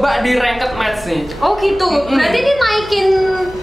coba di ranked match nih. Oh gitu. Berarti ini naikin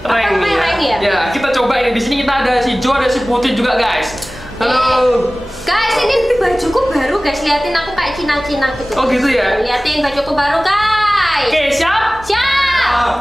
apa Rank namanya ya. rank ya? Ya, kita coba ini. Di sini kita ada si Jo, ada si Putri juga, guys. Halo. Guys, ini bajuku baru guys. Liatin aku kayak Cina-Cina gitu. Oh, gitu ya? Liatin bajuku baru guys. Oke, siap? Siap.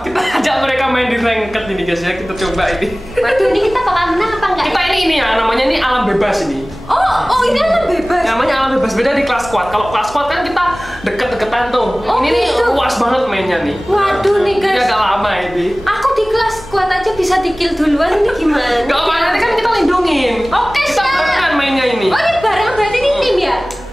Kita ajak mereka main di ranked ini, guys ya. Kita coba ini. Waduh, ini kita bakal menang apa enggak? Kita ini ini ya, namanya ini alam bebas ini. Oh, oh ini alam bebas. Namanya alam bebas beda di kelas squad. Kalau kelas squad kan kita deket-deketan tuh. Oh, ini nih gitu. luas banget mainnya nih. Waduh nih Ini guys. agak lama ini. Aku di kelas kuat aja bisa di-kill duluan ini gimana? Gak apa nanti kan kita lindungin. Oke, Kita siap. barengan mainnya ini. Oh, ini bareng berarti ini tim ya?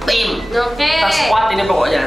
Tim. Oke. Kita squad ini pokoknya.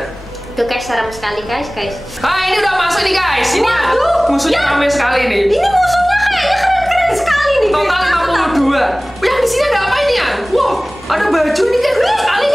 Tuh guys, serem sekali guys, guys. Ah ini udah masuk nih guys. Ini Waduh. musuhnya Ya. ramai sekali nih. Ini musuhnya kayaknya keren-keren sekali nih. Total Aku tak- 52. Yang di sini ada apa ini ya? Wow, ada baju ini kan keren sekali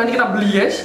Nanti kita beli guys.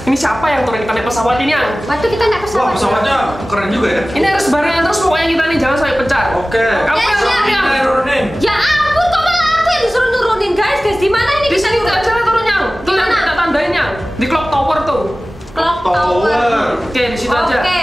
Ini siapa yang turun kita naik pesawat ini yang? Waduh, kita naik Wah, pesawat. pesawatnya keren juga ya. Ini harus barengan terus pokoknya kita nih jangan sampai pecah. Oke. Kamu Oke, yang siap. turun yang. Kita turunin. Ya ampun, kok malah aku yang disuruh turunin guys, guys. Di mana ini? Di sini tuh aja turun yang. Tuh yang Di mana? kita tandain yang. Di clock tower tuh. Clock Tower. tower. Oke, di situ aja. Oke.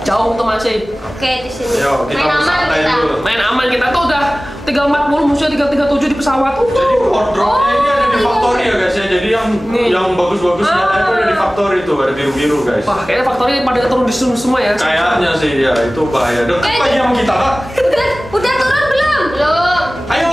Jauh tuh masih. Oke, di sini. Yo, kita Main aman kita. dulu. Main aman kita tuh udah 340 musuhnya 337 di pesawat. Jadi wardrobe-nya ini ada di Oh, factory iya. ya guys ya. Jadi yang Nih. yang bagus-bagus Ah. nyatanya itu ada di factory tuh, ada biru-biru guys. Wah, kayaknya faktornya pada turun di semua semua ya. Kayaknya sih ya itu bahaya. Dekat Kayak- lagi sama kita kak. Udah, udah turun belum? Belum. Ayo,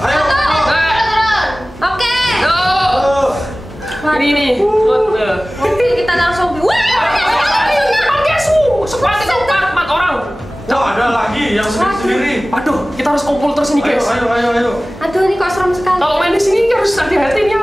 ayo. Turun, ayo. turun, turun. Oke. Yo. Oh. Ini nih. Ya. Oke, kita langsung. Wah, squad itu empat empat orang. Wah, ada lagi yang sendiri-sendiri. Aduh, kita harus kumpul terus ini guys. ayo, ayo, ayo. Aduh, ini kok serem sekali. Kalau main di sini harus hati-hati nih.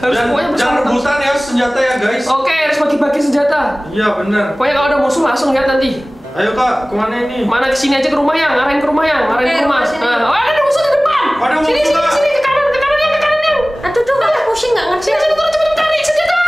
Harus Dan pokoknya jangan rebutan ya senjata ya guys. Oke, harus bagi-bagi senjata. Iya benar. Pokoknya kalau ada musuh langsung lihat nanti. Ayo kak, ke mana ini? Mana ke sini aja ke rumah yang, ngarahin ke rumah yang, ngarahin ke rumah. Nah, oh, ada musuh di depan. Ada musuh, sini, sini, sini, ke kanan, ke kanan yang, ke kanan yang. Aduh, tuh nggak pusing nggak ngerti. Sini, sini, turun cepet cari senjata.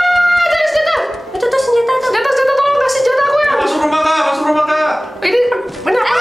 Cari senjata. Itu tuh senjata tuh. Senjata, senjata, tolong kasih senjata aku ya. Masuk rumah kak, masuk rumah kak. Ini benar.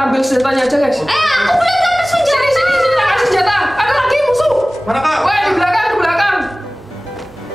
Ambil senjatanya aja guys. Eh, aku belum dapat senjata. Sini, sini, sini, kasih senjata. Ada lagi musuh. Mana kak? Wah, di belakang, di belakang.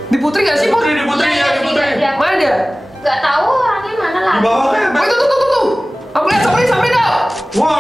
Di Putri nggak sih, putri, di putri, Iya, ya, di iya, putri. iya. Mana dia? Gak tahu orangnya mana lah. Di bawah kayak Oh, itu tuh, tuh, tuh, tuh. Aku lihat, samperin, samperin dong. Wow,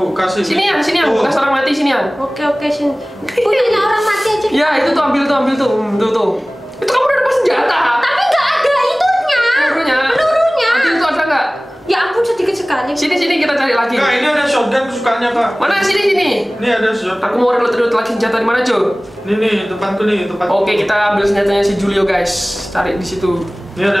Kasih. Sini yang, sini yang. Tuh. Bekas orang mati sini yang. Oke, oke, sini. Punyanya orang mati aja. Ya, itu tuh ambil tuh, ambil tuh. Hmm, Tuh, tuh. Itu kamu udah dapat senjata. Tapi nggak ada itunya. Pelurunya. Pelurunya. Ambil itu ada nggak? Ya ampun, sedikit sekali. Sini, sini kita cari lagi. Kak, ini ada shotgun kesukaannya kak. Mana sini, sini. Ini ada shotgun. Aku mau reload reload lagi senjata di mana, Jo? Ini nih, tempatku nih, tempatku. Oke, kita ambil senjatanya si Julio, guys. Cari di situ. Ini ada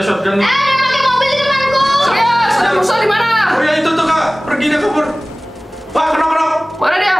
shotgun. Eh, ada pakai mobil di depanku. Serius, ada musuh di mana? Oh ya itu tuh kak, pergi dia kabur. Wah, kena kena. Mana dia?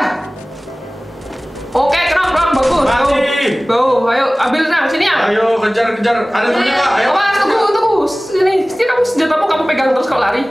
Oke, kenapa, kenapa, bagus. Mati. Bau, ayo, ambil nah, sini ya. Ayo kejar kejar. Ada temennya kak. Ayo. Awas, tunggu, tunggu. Sini, sini kamu senjatamu kamu pegang terus kalau lari.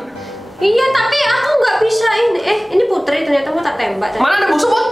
Iya, tapi aku nggak bisa ini. Eh, ini Putri ternyata nembak tadi. Mana ada musuh, Bot?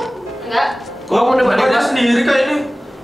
Enggak. Kok mau nembak dia? sendiri kayak ini?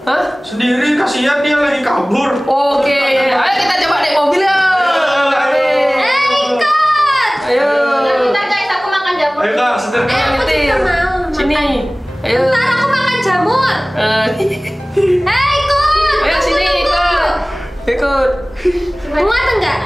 Hah? Sendiri, kasihan dia lagi kabur. Oke, ayo kita coba naik mobil ya. Eh, ikut. Ayo. Ya, bentar guys, aku makan jamur. Ayo kak, setir. Eh, aku juga mau. Sini. Ayo. Ntar aku makan jamur. Eh, Eh, ikut. Ayo sini ikut. Ikut. Muat enggak?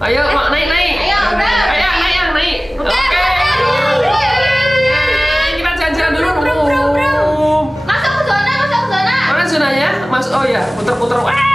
Ayo, mak naik naik. Ayo, udah. Ayo, naik yang naik. Oke. Eh, Kita jalan-jalan dulu. Brum, brum, brum. Masuk ke zona, masuk ke zona. Mana zonanya? Mas, oh ya, puter-puter. Wah.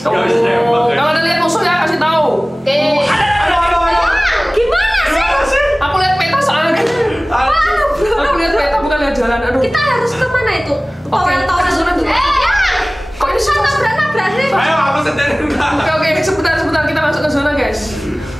Oh, kalau ada lihat musuh ya kasih tahu. Oke. Aduh, aduh, aduh. Ah, gimana sih? Gimana sih? Aku lihat peta soalnya. Aduh. Aku lihat peta bukan lihat jalan. Aduh. Kita harus ke mana itu? Oke, Tower-tower zona dulu. Eh, ya. Kok ini Bisa susah? nabrak-nabrak sih? Ayo, aku setirin Oke oke sebentar sebentar kita masuk ke zona guys.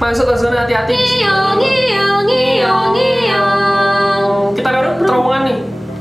Masuk ke zona hati-hati. Ngiyong, ngiyong, ngiyong, ngiyong. Kita baru terowongan nih.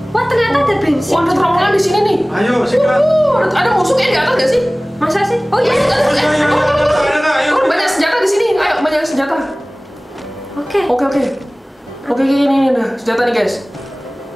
Wah, ternyata ada bensin. Wah ada terowongan di sini nih. Ayo, sikat. Uh, ada- musuh kayak di atas gak sih? Masa sih? Oh iya. Ada, ada, Ayo, ayo, ada. ayo, ayo, ayo, ayo. Oh, banyak senjata di sini. Ayo banyak senjata. Oke. Oke oke. Oke ini ini dah senjata nih guys.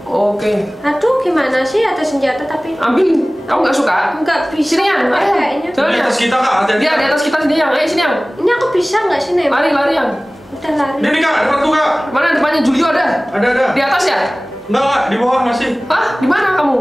Oke. Aduh, gimana sih ada senjata tapi Ambil. Kamu nggak suka? nggak bisa Sini yang. Ayo. kayaknya. Jalan Di atas kita kak. Dia di atas kita sini yang. Ayo sini yang. Ini aku bisa nggak sih nembak? Lari lari yang. Udah lari. Ini nih kak, depanku kak. Mana depannya Julio ada? Ada, ada. Di atas ya? Enggak kak, di bawah masih. Hah? Di mana kamu?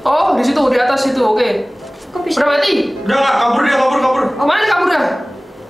Oh di situ di atas situ. Oke. Kok bisa? Udah mati? Udah kak, kabur dia, kabur, kabur. Oh, mana kabur dah?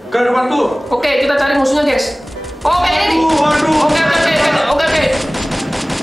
Ke depanku. Oke, kita cari musuhnya, guys. Oke, ini. Aduh, aduh. Oke, oke, oke, oke, oke,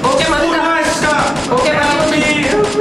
oke. Mati Oh, dah. nice kak. Oke, mati, mati.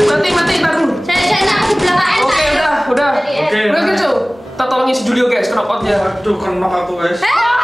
Mati, mati, tar dulu. Saya saya nak aku belakang Oke, udah, udah. Oke, Udah gitu. Kita tolongin si Julio, guys, kena out dia. Aduh, kena aku guys. Eh,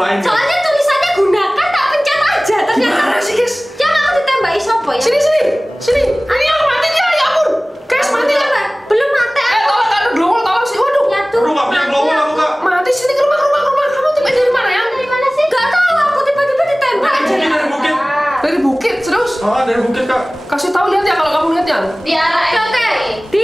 lain. Soalnya tulisannya gunakan tak pencet aja ternyata. Gimana sih, guys? Jangan aku ditembaki sopo ya? Sini, sini, sini. Ini yang mati dia, ya ampun. Guys, mati kan? Belum mati Eh, aku. tolong, ada glowal, tolong sih. Waduh. Ya tuh. Gak punya mati glowal aku kak. Mati sini ke rumah, ke rumah, ke rumah. Kamu tiba dari mana ya? Dari mana sih? Gak tahu aku tiba-tiba ditembak aja. Ini dari bukit. Dari bukit, terus. Ah, dari bukit kak. Kasih tahu lihat ya kalau kamu lihat ya. Di arah Oke. Di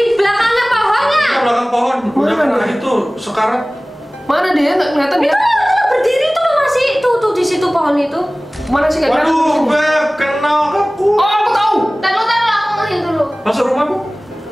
belakangnya pohonnya. Kita belakang pohon. Mana itu, sekarat. Mana dia? Nggak kelihatan dia. Situ pohon itu. Mana sih kelihatan? Waduh, Beb, kena aku. Oh, aku tahu. Taruh, taruh, aku ngehil dulu. Masuk rumah, Bu.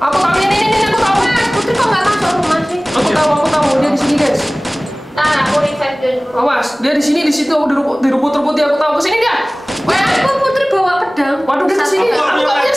Aku tahu ini, ini, ini aku tahu. Putri kok nggak masuk rumah sih? Aku tahu, aku tahu dia di sini guys. Nah, aku revive dia dulu. Awas, dia di sini, di situ, di rumput, di rumput-rumput dia aku tahu. Ke sini dia. Weh, Aku Putri bawa pedang. waduh dia ke sini. Aku Aku punya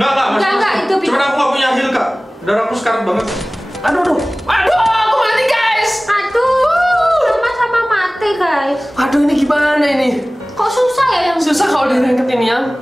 Enggak, enggak, Enggak, enggak, itu bisa. Cuman aku gak punya heal, Kak. Darahku sekarat banget. Aduh, aduh, aduh, aku mati guys. Aduh, sama-sama mati guys. Aduh, ini gimana ini? Kok susah ya yang Susah kalau direngket ini ya.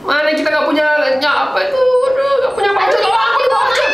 Mana kita nggak punya nya apa itu? Aduh, nggak punya apa? Coba tolong aku di bawah aja.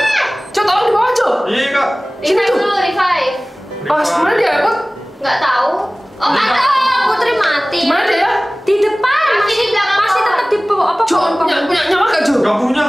Coba tolong di bawah aja. Iya, Kak. Sini Revive dulu, revive. Pas mana dia? Apa? Nggak tahu. Oh, Di ada. Putri mati. Mana dia ya? Di depan. Masih di belakang Masih pohon. tetap di po- apa Jo, punya pohon-pohon. punya nyawa gak Jo? Gak punya,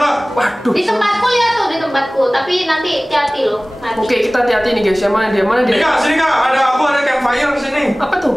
Kak. Waduh. Di tempatku lihat tuh, di tempatku. Tapi nanti hati-hati loh. Mati. Oke, kita hati-hati nih guys. Yang mana dia? Mana dia? Kak, sini, Kak. Ada aku ada campfire di sini. Apa tuh?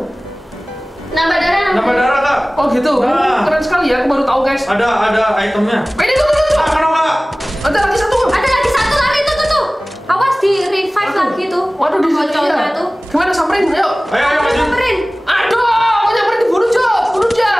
Nambah darah, nambah Nambah darah, Kak. Oh gitu. Nah. Keren sekali ya. Aku baru tahu guys. Ada ada itemnya. Eh, ini tuh, tuh, tuh, Ah, kena, Kak. Ada lagi satu. Ada lagi satu lari tuh tuh tuh. Awas di revive lagi tuh. Waduh, di Pocongnya ya. tuh. Gimana samperin? Ayo. Ayo, ayo, Ayo samperin. Aduh, aku nyamperin dibunuh Jo. Bunuh dia.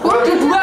Bunuh dia dua.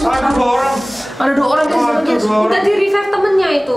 Ada dua orang. Ada dua orang guys. guys. dua orang. Udah di revive temennya itu.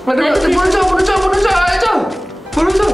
Aduh, aduh, bunuh Jo, bunuh Jo, bunuh Jo. Ayo Jo. Bunuh Jo.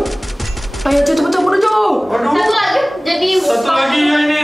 Ayo Jo, cepet Jo, bunuh. Aduh. Satu lagi jadi Satu lagi ya ini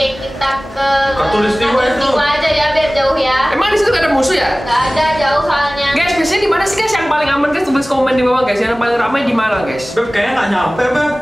Oke, kita ke Katulistiwa itu. aja ya biar jauh ya. Emang di situ gak ada musuh ya? Gak ada, jauh soalnya. Guys, biasanya di mana sih guys yang paling aman guys? Tulis komen di bawah guys. Yang paling ramai di mana guys? Beb, kayaknya nggak nyampe, Beb.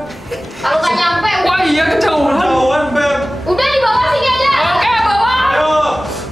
Kalau nggak nyampe, wah iya kejauhan. Kejauhan, Beb. Udah di bawah sini aja. Oke, bawah. Ayo.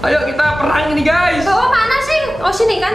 Ayo kita perang ini guys. Bawah mana sih? Oh, sini kan.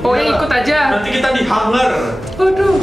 Oh, iya. ikut aja. Nanti kita di hangar. Aduh.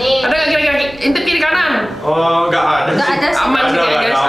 Nih. Ada nggak kira-kira intip kiri kanan? Oh, nggak ada. Nggak ada sih. Aman sih guys.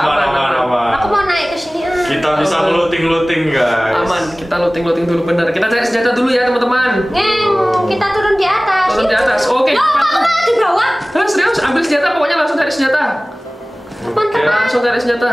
Kita bisa ngeluting-luting guys. Aman. Kita looting-looting dulu bener. Kita cari senjata dulu ya teman-teman. Ngeng, kita turun di atas. Turun di atas. Oke. Aku malah di bawah. Hah, serius? Ambil senjata. Pokoknya langsung cari senjata. Teman-teman. Langsung cari senjata.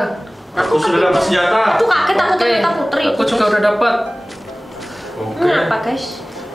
Aku sudah dapat senjata. Aku kaget aku Oke. ternyata putri. Aku juga udah dapat. Oke. Kenapa guys?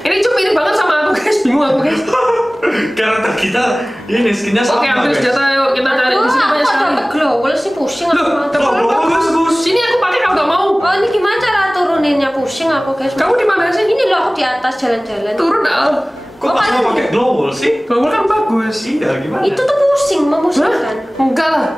Ini cuma mirip banget sama aku guys. Bingung aku guys. Karakter kita ini skinnya sama Oke, ambil guys. senjata yuk. Kita cari di sini aku banyak sekali. dapat glowal sih pusing aku. Loh. Sini aku pakai nggak mau. Oh ini gimana cara turuninnya pusing aku guys? Kamu di mana sih? Ini loh aku di atas jalan-jalan. Turun Al. Kok Oh, pas mau pakai global sih? Global kan bagus. Iya, gimana? Itu tuh pusing, Hah? memusingkan. Enggak lah.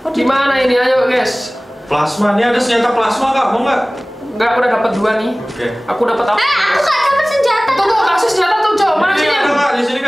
Oh, di- Gimana ini? Ayo guys. Plasma, ini ada senjata plasma kak, mau nggak? Enggak, aku udah dapat dua nih. Oke. Aku dapat apa? Eh, aku gak dapat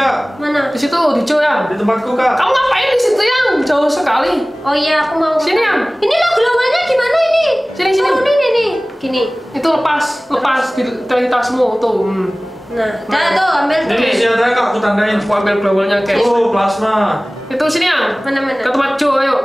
kak, sini. Mana? Di situ, di Cok yang. Di tempatku kak. Kamu ngapain di situ yang? Jauh sekali. Oh iya, aku mau. Sini, Am. Ini loh glowalnya gimana ini? Sini, sini. Turunin ini. Gini. Itu lepas, lepas di di tasmu tuh. Hmm. Nah, dah tuh ambil tuh. Ini senjatanya kak, aku tandain. Aku ambil globalnya guys. Oh, plasma. Itu sini yang. Mana mana? Ke tempat Cok, ayo.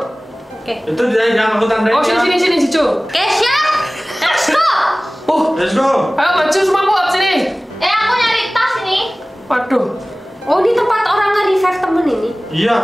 Oke. Itu dia yang aku tandain Oh, sini, ya. sini, sini, si Cok. Oke, siap. Let's go. Oh, Let's go. ayo maju semua buat sini. Eh, aku nyari tas ini. Waduh. Oh, ini tempat orang nge-revive temen ini. Iya.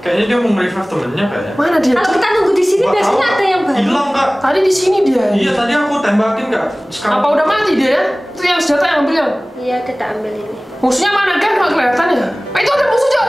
Kayaknya dia mau nge-revive temennya kayaknya. Mana dia? Kalau kita nunggu di sini biasanya tahu. ada yang baru. Hilang kak. Tadi di sini dia. Iya, tadi aku tembakin kak. Sekarang Apa udah mati dia ya? Itu yang senjata yang ambil yang. Iya, kita ambil ini. Musuhnya mana kan nggak kelihatan ya? Ah, itu ada musuh jauh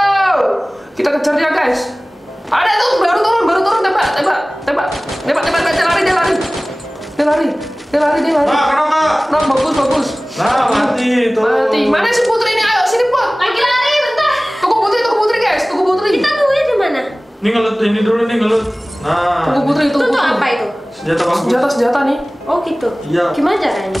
lari, dia lari. Nah, kenapa? Nah, bagus, bagus. Nah, mati tuh. Mati. Mana si putri ini? Ayo sini put. Lagi lari, bentar. Tunggu putri, tunggu putri guys, tunggu putri. Kita nunggunya di mana? Ini ngelut ini dulu nih ngelut. Nah. Tunggu putri, Itu tunggu putri. apa itu? Senjata bagus. Senjata, senjata nih. Oh, gitu. Iya. Gimana caranya?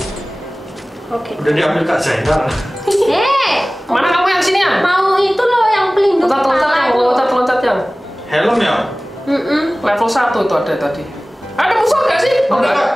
Oke. Udah diambil kak Zainal. Eh, Mana kamu yang sini ya? mau itu loh yang pelindung Loncat, loncat kepala yang, itu. loncat, loncat yang. Helm ya? Mm-mm. Level 1 itu ada tadi. Ada musuh nggak sih? Oh, Ada, enggak. Kak.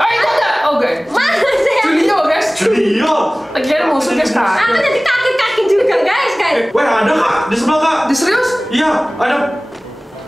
Itu ada. Oh, enggak. Mana sih? Julio, guys. Julio. Lagi ada musuh, guys, Aku kak. jadi kaki-kaki juga guys, guys. Eh, weh ada kak di sebelah kak. Di serius? Iya, ada.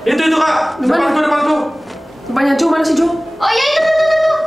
Itu itu kak. Di mana? Depanku depanku. Banyak Jo, mana sih Jo? Oh iya itu tuh tuh tuh. tuh.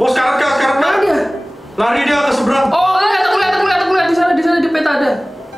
Oh sekarang kak sekarang kak. Mana dia? Lari dia ke seberang. Oh, aku lihat, aku lihat, aku lihat, aku lihat. Di sana, di sana, di peta ada.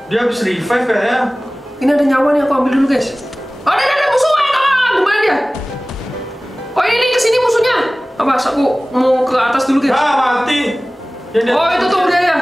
Dia habis revive kayaknya. Ini ada nyawa nih, aku ambil dulu, guys. Oh, ada, ada, musuh. Kawan. Di mana dia? Oh, ini ke sini musuhnya. Awas, aku mau ke atas dulu, guys. Nah mati. Dia- Oh, itu tuh dia ya.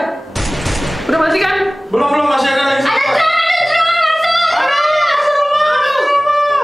Udah mati kan? Belum belum masih ada lagi. Ada drone, ada drone masuk.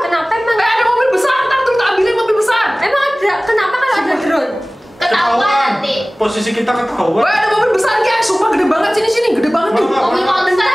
Kenapa emang? Eh, ada mobil besar. Ntar tak ambilin mobil besar. Emang ada? Kenapa kalau ada drone? Ketahuan nanti. Posisi kita ketahuan. Wah, ada mobil besar, guys. Sumpah gede banget sini, sini. Gede banget nih. Mama. Mobil monster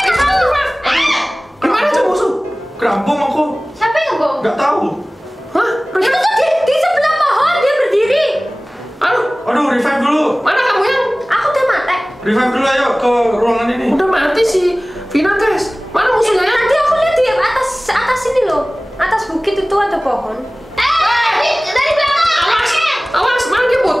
Revive dulu ayo ke ruangan ini. Udah mati sih. Vina guys, mana eh, musuhnya? Ya, tadi aku lihat di atas atas ini loh. Atas bukit itu ada pohon. Eh, eh. dari belakang. Awas, awas, mana dia bot?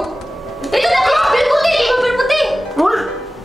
Itu tadi mobil putih, mobil putih. Wah,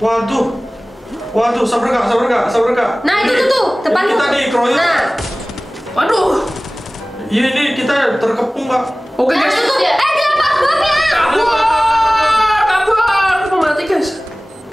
waduh. Waduh, sabar gak sabar gak sabar gak Nah ini, itu tuh, tuh depan kita di nih. Nah, waduh. Iya ini kita terkepung pak Oke guys,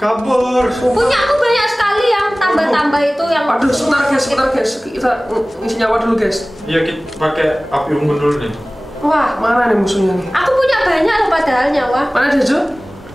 Kabur. Punya aku banyak sekali yang tambah-tambah itu yang. Aduh, sebentar guys, sebentar guys. Kita ngisi nyawa dulu guys. Iya kita pakai api unggun dulu nih. Wah, Mana nih musuhnya nih? aku punya banyak loh padahal nyawa. Mana dia, Jo?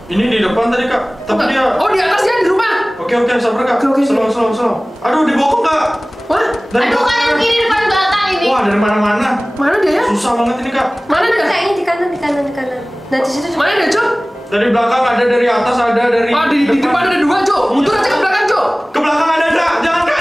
Ini di depan tadi kak, tapi dia. Oh, di atas dia di rumah. Oke oke sabar kak. Oke, oke, Slow slow slow. Aduh di bokong kak. Wah, Dari Aduh kanan kiri depan belakang ini. Wah dari mana mana. mana dia ya? Susah banget ini kak. Mana dia? Kayaknya di kanan, di kanan, di kanan. Nah di situ juga. Mana dia, Jo? Dari belakang ada, dari atas ada, dari. Oh, di, di depan ada dua, Jo. Mundur aja ke belakang, Jo. Ke belakang ada ada. Jangan kak.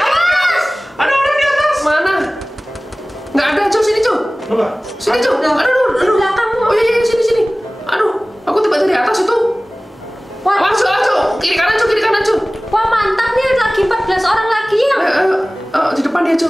Ada orang di atas. Mana? Nggak ada, Jo. Sini, Jo. Coba. Sini, Jo. Aduh, aduh, Di aduh. belakangmu. Oh iya, iya, sini, sini. Aduh, aku tiba dari atas itu. Wah, Awas, Jo, Jo. Kiri kanan, Jo, kiri kanan, Jo. wah mantap nih lagi 14 orang lagi yang. Eh, eh, eh, di depan dia, Jo.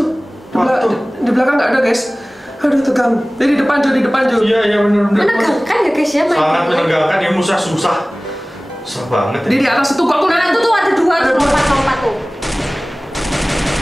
Di, bela- di belakang nggak ada, guys. Aduh, tegang. Jadi di depan, Jo, di depan, Jo. Iya iya benar benar. Menegangkan ya guys ya main Sangat menegangkan ini musuh susah. Susah banget. Jadi Ya. di atas itu kok aku Nah itu tuh ada dua Ada tuh dua. lompat-lompat tuh.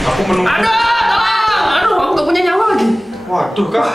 Aku menunggu. Aduh, tolong. Aduh, aku nggak punya nyawa lagi. Waduh kak.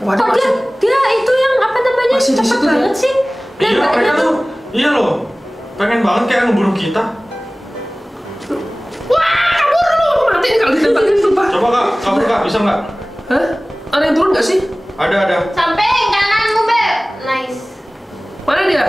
Waduh, Kok dia dia itu yang apa namanya Masih di cepet situ, banget ya? sih. Iya tuh. tuh. Iya loh. Pengen banget kayak ngebunuh kita. Wah, kabur lu. Mati kalau ditembakin sumpah. Coba kak, kabur kak, bisa nggak? Hah? Ada yang turun nggak sih? Ada ada. Sampai kananmu beb. Nice. Mana dia?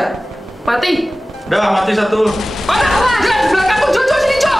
Mati. Udah mati satu. Mana? Di belakangku. Jo, Jo, sini, Jo.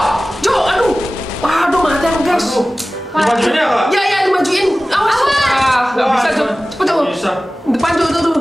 Jo, aduh. Waduh, mati aku, guys. Aduh. Dimajuin ya kak? Ya, ya, dimajuin. Awas. Ah, nggak bisa, Jo. Cepet, Jo. Bisa. Depan, Jo, tuh, tuh.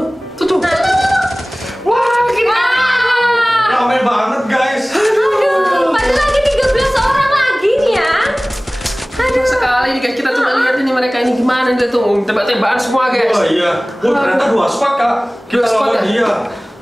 Dia tuh. Tembak-tembakan semua, guys. Oh iya. Oh ternyata dua squad kak. Kita Dua squad, lawan ya? dia.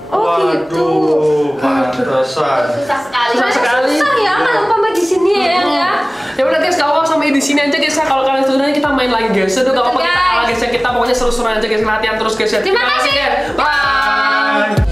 Oh, gitu. Waduh, pantesan. Susah sekali. Susah sekali. Susah ya kalau umpama di sini ya yang ya. Ya udah guys, kalau sampai di sini aja guys ya. Kalau kalian sebenarnya kita main lagi guys. Kalau apa kita Guys. kalah guys ya. Kita pokoknya seru-seruan aja guys. Latihan terus guys ya. Terima kasih. guys. Bye. Bye.